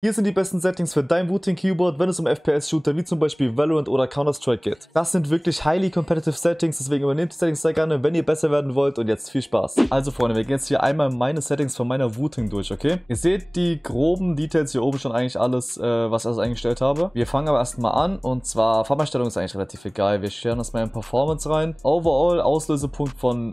Hier sind die besten Settings für dein Booting Keyboard, wenn es um FPS-Shooter wie zum Beispiel Valorant oder Counter-Strike geht. Das sind wirklich highly competitive Settings, deswegen übernehmt die Settings sehr gerne, wenn ihr besser werden wollt und jetzt viel Spaß. Also Freunde, wir gehen jetzt hier einmal meine Settings von meiner Booting durch, okay? Ihr seht die groben Details hier oben schon eigentlich alles, äh, was ich also eingestellt habe. Wir fangen aber erstmal an und zwar Farbeinstellung ist eigentlich relativ egal. Wir scheren das mal in Performance rein. Overall Auslösepunkt von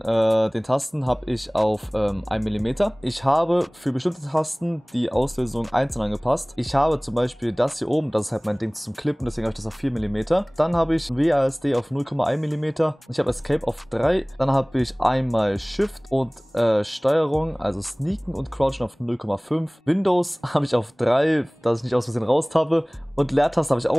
äh, den Tasten habe ich auf ähm, 1 mm. Ich habe für bestimmte Tasten die Auslösung einzeln angepasst passt. Ich habe zum Beispiel das hier oben, das ist halt mein Ding zum Klippen, deswegen habe ich das auf 4 mm. Dann habe ich WASD auf 0,1 mm. Ich habe Escape auf 3. Dann habe ich einmal Shift und äh, Steuerung, also Sneaken und Crouchen auf 0,5. Windows habe ich auf 3, dass ich nicht aus Versehen raustappe. Und Leertaste habe ich auch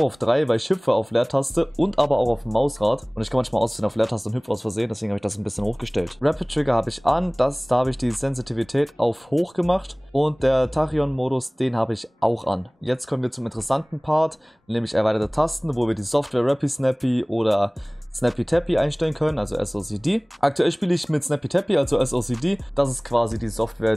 auf 3, weil ich hüpfe auf Leertaste und aber auch auf Mausrad. Und ich kann manchmal aus Versehen auf Leertaste und hüpfe aus Versehen, deswegen habe ich das ein bisschen hochgestellt. Rapid Trigger habe ich an, das, da habe ich die Sensitivität auf hoch gemacht. Und der Tachyon-Modus, den habe ich auch an. Jetzt kommen wir zum interessanten Part, nämlich erweiterte Tasten, wo wir die Software Rappy Snappy oder Snappy Tappy einstellen können, also SOCD. Aktuell spiele ich mit Snappy Tappy, also SOCD. Das ist quasi die Software,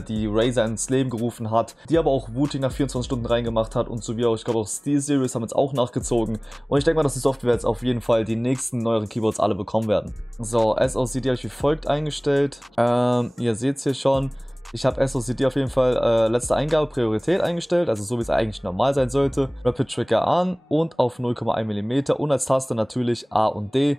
die Razer ins Leben gerufen hat, die aber auch Wooting nach 24 Stunden reingemacht hat und so wie auch, ich glaube auch Steel Series haben jetzt auch nachgezogen. Und ich denke mal, dass die Software jetzt auf jeden Fall die nächsten neueren Keyboards alle bekommen werden. So, SOCD habe ich wie folgt eingestellt. Ähm, ihr seht es hier schon. Ich habe SOCD auf jeden Fall äh, letzte Eingabe Priorität eingestellt, also so wie es eigentlich normal sein sollte. Rapid Trigger an und auf 0,1 mm und als Taste natürlich A und D,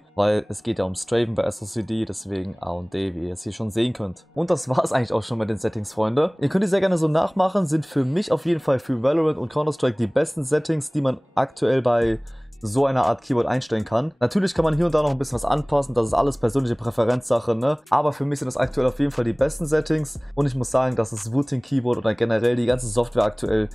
weil es geht ja um Straven bei SOCD, deswegen A und D, wie ihr es hier schon sehen könnt. Und das war es eigentlich auch schon mit den Settings, Freunde. Ihr könnt die sehr gerne so nachmachen, sind für mich auf jeden Fall für Valorant und Counter-Strike die besten Settings, die man aktuell bei so eine Art Keyboard einstellen kann. Natürlich kann man hier und da noch ein bisschen was anpassen, das ist alles persönliche Präferenzsache, ne? Aber für mich sind das aktuell auf jeden Fall die besten Settings und ich muss sagen, dass das Wooting Keyboard oder generell die ganze Software aktuell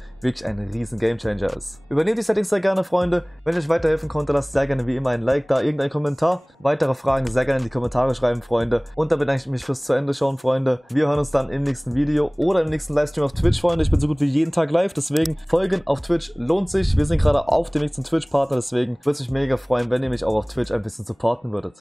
wirklich ein riesen Gamechanger ist. Übernehmt die Settings sehr gerne, Freunde. Wenn ich euch weiterhelfen konnte, lasst sehr gerne wie immer ein Like da, irgendein Kommentar. Weitere Fragen sehr gerne in die Kommentare schreiben, Freunde. Und da bedanke ich mich fürs zu Ende schauen, Freunde. Wir hören uns dann im nächsten Video oder im nächsten Livestream auf Twitch, Freunde. Ich bin so gut wie jeden Tag live, deswegen folgen auf Twitch lohnt sich. Wir sind gerade auf dem zum Twitch-Partner, deswegen Deswegen würde es mich mega freuen, wenn ihr mich auch auf Twitch ein bisschen supporten würdet.